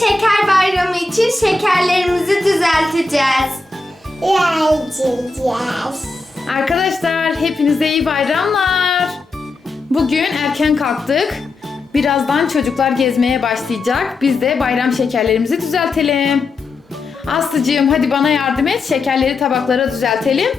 şeker bayramı için şekerlerimizi düzelteceğiz. Geleceğiz. Arkadaşlar hepinize iyi bayramlar. Bugün erken kalktık. Birazdan çocuklar gezmeye başlayacak. Biz de bayram şekerlerimizi düzeltelim. Aslıcığım hadi bana yardım et. Şekerleri tabaklara düzeltelim.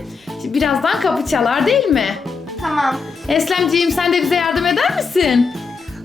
Birazdan kapı çalar değil mi? Tamam. Eslemciğim sen de bize yardım eder misin?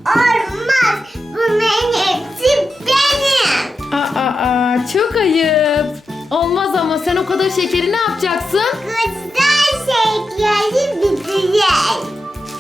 Olmaz. Bunların hepsi benim. Aa, aa, çok ayıp. Olmaz ama sen o kadar şekeri ne yapacaksın? Güzel şekeri bitireceğiz.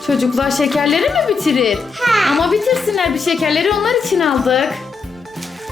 Çocuklar şekerleri mi bitirir? He. Ama bitirsinler bir şekerleri onlar için aldık.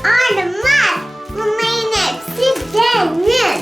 Olmaz. Bunların hepsi benim.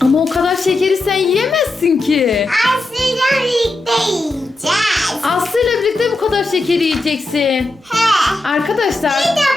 Ama o kadar şekeri sen yiyemezsin ki. Aslında birlikte yiyeceğiz. Aslı ile birlikte bu kadar şekeri yiyeceksin. He. Arkadaşlar.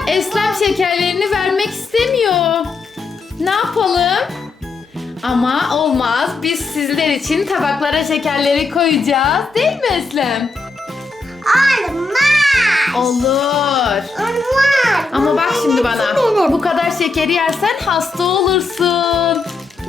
Eslem şekerlerini vermek istemiyor. Ne yapalım? Ama olmaz. Biz sizler için tabaklara şekerleri koyacağız. Değil mi Eslem? Olmaz. Olur. Olmaz. Ama bak şimdi bana. Bu kadar şekeri yersen hasta olursun.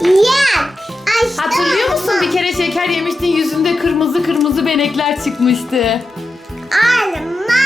Yak. Aşkım. Hatırlıyor musun bir kere şeker yemiştin yüzünde kırmızı kırmızı benekler çıkmıştı. Olmaz.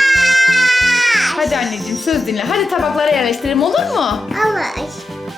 Hadi anneciğim söz dinle. Hadi tabaklara yerleştirelim olur mu? Olur.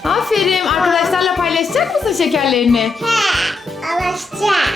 Aferin. Arkadaşlarla paylaşacak mısın şekerlerini? He. Alışacağım.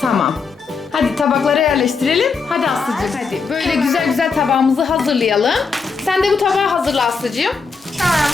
Tamam. Hadi tabaklara yerleştirelim. Hadi Aslı'cığım hadi. Böyle güzel güzel tabağımızı hazırlayalım. Sen de bu tabağı hazırla Aslı'cığım. Tamam.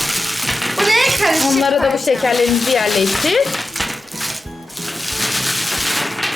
Buraya karışık Onlara da bu şekerlerimizi yerleştir.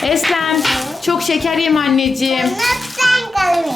Eslem, çok şeker yeme anneciğim. Kalmayayım?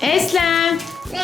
Eslem, Ne?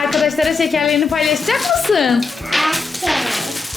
arkadaşlara şekerlerini paylaşacak mısın?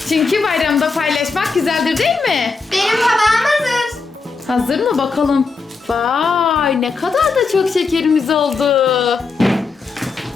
Çünkü bayramda paylaşmak güzeldir değil mi? Benim tabağım hazır. Hazır mı bakalım? Vay ne kadar da çok şekerimiz oldu.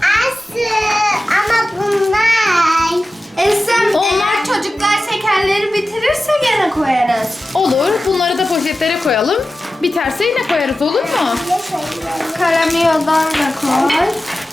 Aslı ama bunlar. Esem Onlar- eğer çocuklar şekerleri bitirirse gene koyarız. Olur bunları da poşetlere koyalım. Biterse yine koyarız olur mu? Karamiyondan da koy.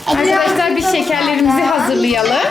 Arkadaşlar biz şekerlerimizi hazırlayalım.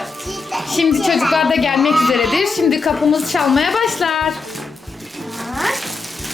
Şimdi çocuklar da gelmek üzeredir. Şimdi kapımız çalmaya başlar.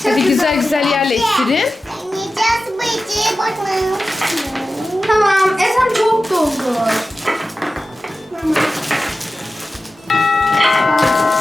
Hadi güzel güzel yerleştirin. Tamam. Esem çok doldu.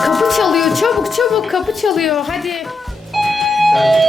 Kapı çalıyor çabuk çabuk kapı çalıyor hadi.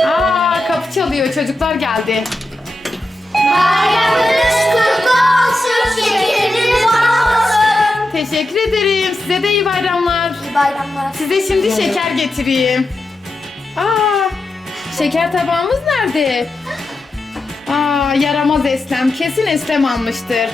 Aa kapı çalıyor çocuklar geldi. Bayramınız kutlu olsun. Şekeriniz olsun. Teşekkür ederim. Size de iyi bayramlar. İyi bayramlar. Size şimdi şeker getireyim. Aa, şeker tabağımız nerede? Aa, yaramaz Eslem. Kesin Eslem almıştır.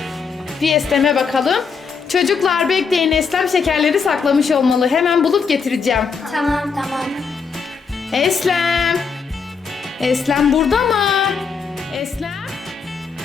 Bir Eslem'e bakalım. Çocuklar bekleyin Eslem şekerleri saklamış olmalı. Hemen bulup getireceğim. Tamam tamam. Eslem. Eslem burada mı? Eslem.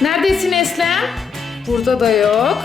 Neredesin Eslem? Burada da yok.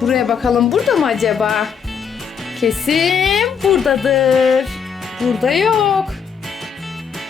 Buraya bakalım burada mı acaba? Kesin buradadır. Burada yok.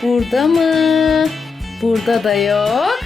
Burada mı? Burada da yok.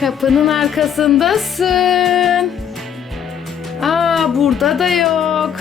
Kapının arkasındasın. Aa burada da yok.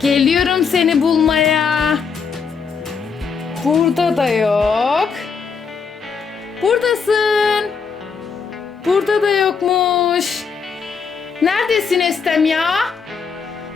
Geliyorum seni bulmaya. Burada da yok. Buradasın. Burada da yokmuş. Neredesin Estem ya?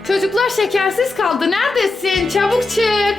Çocuklar şekersiz kaldı. Neredesin? Çabuk çık.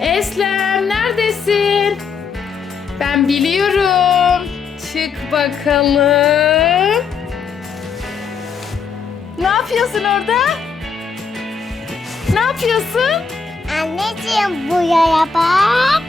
Eslem neredesin? Ben biliyorum. Çık bakalım. Ne yapıyorsun orada? Ne yapıyorsun? Anneciğim buraya bak.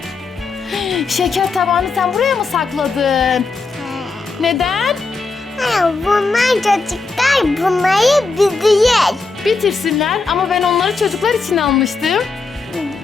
Şeker tabağını sen buraya mı sakladın? Neden? Ha, bunlar çocuklar bunları bilir. Bitirsinler ama ben onları çocuklar için almıştım.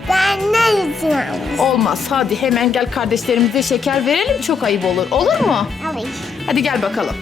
Ben ne için almışım? Olmaz hadi hemen gel kardeşlerimize şeker verelim çok ayıp olur. Olur mu? Alayım. Hadi gel bakalım.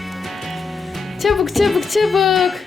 Çabuk çabuk çabuk.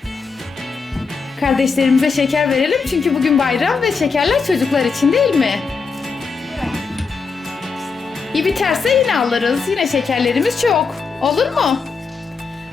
Kardeşlerimize şeker verelim çünkü bugün bayram ve şekerler çocuklar için değil mi? İyi biterse yine alırız. Yine şekerlerimiz çok. Olur mu?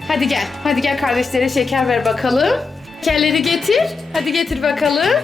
Hadi gel. Hadi gel kardeşlere şeker ver bakalım. Şekerleri getir. Hadi getir bakalım.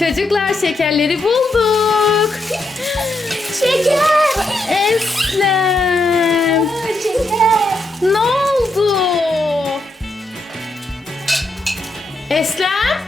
Çocuklar şekerleri bulduk. Şeker. Eslem. Eslem?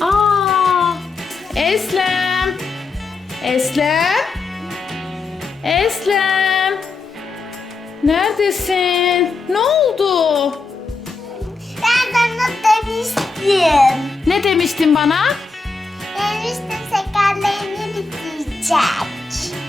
Aa! Eslem. Eslem. Eslem. Neredesin? Ne oldu? Ben sana demiştim. Ne demiştin bana? Demiştim şekerlerini bitirecek.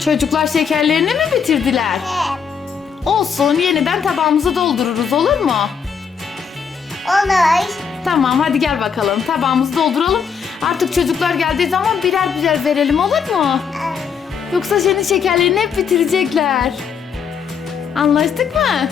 Çocuklar şekerlerini mi bitirdiler? Hep. Olsun, yeniden tabağımızı doldururuz olur mu? Olur. Tamam hadi gel bakalım. Tabağımızı dolduralım. Artık çocuklar geldiği zaman birer birer verelim olur mu? Yoksa senin şekerlerini hep bitirecekler. Anlaştık mı?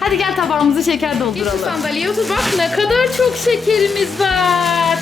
Hadi gel tabağımızı şeker dolduralım. sandalyeye otur bak ne kadar çok şekerimiz var.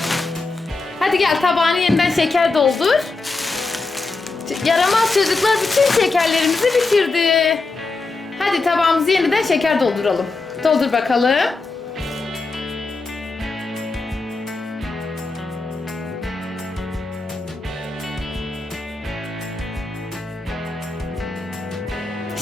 Hadi gel tabağını yeniden şeker doldur. Yaramaz çocuklar bütün şekerlerimizi bitirdi. Hadi tabağımızı yeniden şeker dolduralım. Doldur bakalım.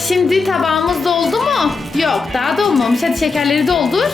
Şimdi tabağımız doldu mu? Yok daha dolmamış. Hadi şekerleri doldur.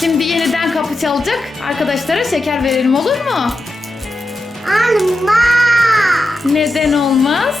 Şimdi yeniden kapı çalacak. Arkadaşlara şeker verelim olur mu? Alma. Neden olmaz?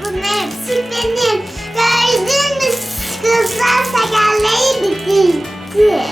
Bunun hepsi benim. Gördün mü? Kızlar şekerleri bitirdi.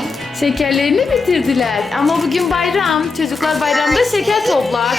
Şekerlerini bitirdiler. Ama bugün bayram. Çocuklar bayramda şeker toplar.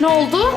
Ne oldu?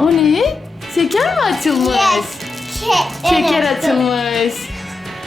O ne? Şeker mi açılmış? Ke- Şeker evet. açılmış.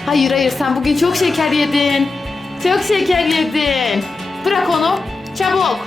Hayır hayır sen bugün çok şeker yedin. Çok şeker yedin. Bırak onu. Çabuk.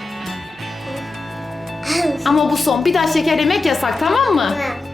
Ama bu son. Bir daha şeker yemek yasak tamam mı? Tamam.